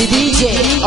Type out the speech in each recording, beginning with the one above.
The DJ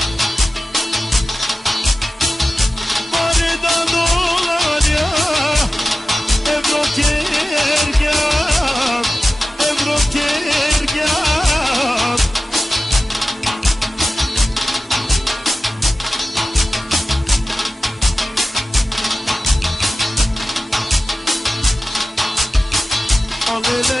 Hallelujah.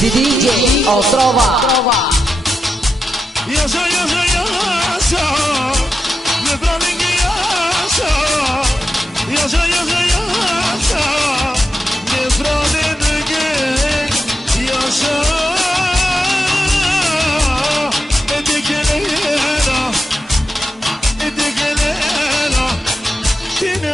DJ Otrova. Otrova. Yo soy.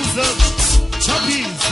Medusa, Chubbies,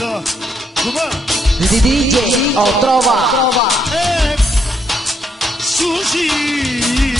Kumar. DJ Otrova. suzy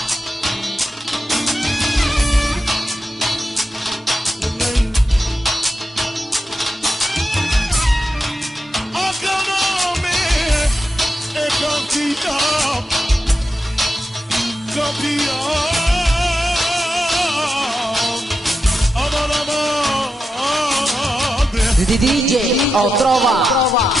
DJ Otrova.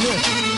Yeah.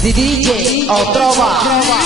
di DJ o trova.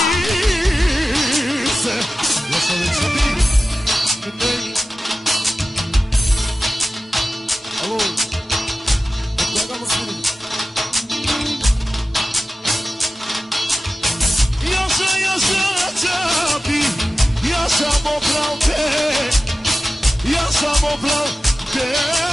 Yes, I'm a blow, yeah.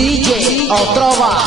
DJ o oh, trova.